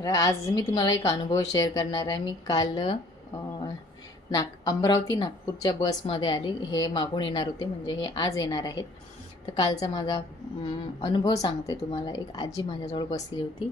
तर आज मी तुम्हाला एक अनुभव शेअर करणार आहे. मी काल नाग अमरावती नागपूरच्या बसमध्ये आली. हे मागून येणार होते म्हणजे हे आज येणार आहेत. तर कालचा माझा अनुभव सांगते तुम्हाला. एक आजी माझ्याजवळ बसली होती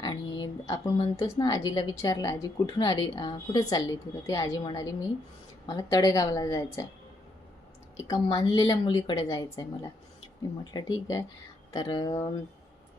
आणि आपण म्हणतोच ना आजीला विचारलं आजी कुठून आली कुठे चालली तू? तर ती आजी म्हणाली मी मला तडेगावला जायचं आहे एका मानलेल्या मुलीकडे जायचं आहे मला. मी म्हटलं ठीक आहे. तर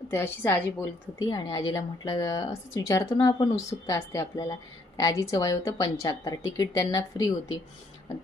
ते अशीच आजी बोलत होती आणि आजीला म्हटलं असंच विचारतो ना आपण उत्सुकता असते आपल्याला. त्या आजीचं वय होतं पंच्याहत्तर. तिकीट त्यांना फ्री होती.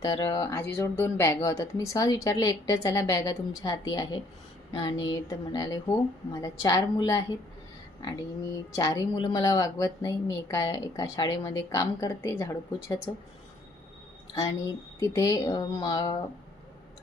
तर आजीजवळ दोन बॅगा होत्या. तर मी सहज विचारले एकट्या चला बॅगा तुमच्या हाती आहे? आणि तर म्हणाले हो मला चार मुलं आहेत आणि मी चारही मुलं मला वागवत नाही. मी एका एका शाळेमध्ये काम करते झाडूपोछाचं आणि तिथे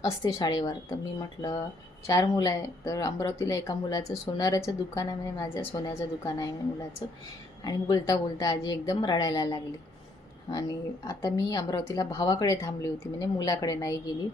असते शाळेवर. तर मी म्हटलं चार मुलं आहे. तर अमरावतीला एका मुलाचं सोनाराचं दुकान आहे म्हणजे माझ्या सोन्याचं दुकान आहे मुलाचं. आणि बोलता बोलता आजी एकदम रडायला लागली. आणि आता मी अमरावतीला भावाकडे थांबली होती म्हणजे मुलाकडे नाही गेली.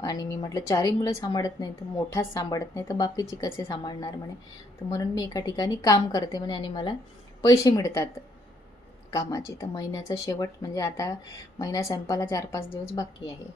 आणि मी म्हटलं चारही मुलं सांभाळत नाही तर मोठाच सांभाळत नाही तर बाकीची कसे सांभाळणार? म्हणे. तर म्हणून मी एका ठिकाणी काम करते म्हणे आणि मला पैसे मिळतात कामाचे. तर महिन्याचा शेवट म्हणजे आता महिन्या संपायला चार पाच दिवस बाकी आहे.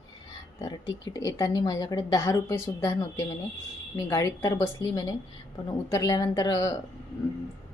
तर तिकीट येताना माझ्याकडे दहा रुपयेसुद्धा नव्हते म्हणे. मी गाडीत तर बसली म्हणे पण उतरल्यानंतर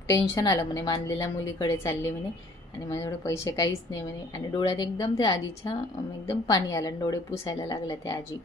टेन्शन आलं म्हणे मानलेल्या मुलीकडे चालली म्हणे. आणि माझ्याकडे पैसे काहीच नाही म्हणे. आणि डोळ्यात एकदम ते आजीच्या एकदम पाणी आलं आणि डोळे पुसायला लागले त्या आजी.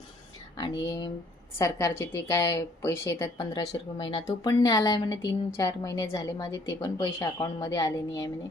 आणि सरकारचे ते काय पैसे येतात पंधराशे रुपये महिना तो पण नाही आला आहे म्हणे तीन चार महिने झाले. माझे ते पण पैसे अकाउंटमध्ये आले नाही आहे म्हणे.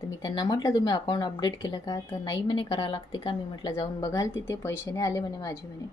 तर मी त्यांना म्हटलं तुम्ही अकाउंट अपडेट केलं का? तर नाही म्हणे करावं लागते का? मी म्हटलं जाऊन बघाल तिथे पैसे नाही आले म्हणे माझे म्हणे.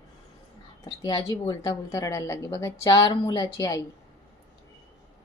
तर ती आजी बोलता बोलता रडायला लागली. बघा चार मुलाची आई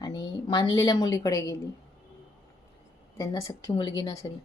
आणि मानलेल्या मुलीकडे गेली. त्यांना सख्खी मुलगी नसेल.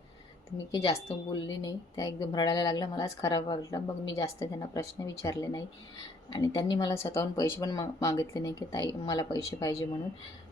तर मी काही जास्त बोलली नाही त्या एकदम रडायला लागल्या. मलाच खराब वाटलं. मग मी जास्त त्यांना प्रश्न विचारले नाही. आणि त्यांनी मला स्वतःहून पैसे पण मा मागितले नाही की ताई मला पैसे पाहिजे म्हणून.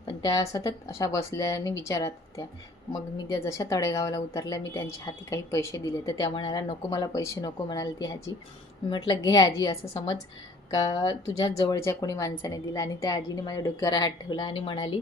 पण त्या सतत अशा बसल्याने विचारात होत्या. मग मी त्या जशा तळेगावाला उतरल्या मी त्यांच्या हाती काही पैसे दिले. तर त्या म्हणाल्या नको मला पैसे नको म्हणाली ती आजी. मी म्हटलं घे आजी असं समज का तुझ्याच जवळच्या कोणी माणसाने दिला? आणि त्या आजीने माझ्या डोक्यावर हात ठेवला आणि म्हणाली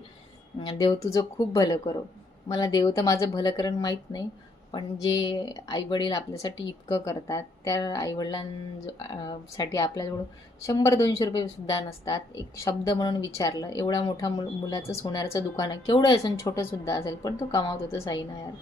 देव तुझं खूप भलं करो. मला देव तर माझं भलं करण माहीत नाही. पण जे आईवडील आपल्यासाठी इतकं करतात त्या आईवडिलांसाठी आपल्याजवळ शंभर दोनशे रुपयेसुद्धा नसतात. एक शब्द म्हणून विचारलं एवढा मोठा मुल मुलाचं सोन्याचं दुकान आहे केवढं असेल छोटंसुद्धा असेल पण तो कमावत होतं साईनं यार.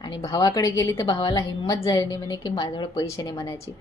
आणि भावाकडे गेली तर भावाला हिंमत झाली नाही म्हणे की माझ्याकडे पैसे नाही म्हणायची.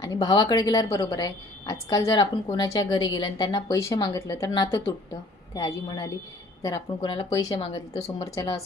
आणि भावाकडे गेल्यावर बरोबर आहे. आजकाल जर आपण कोणाच्या घरी गेलं आणि त्यांना पैसे मागितलं तर नातं तुटतं. त्या आजी म्हणाली जर आपण कोणाला पैसे मागितले तर समोरच्याला असं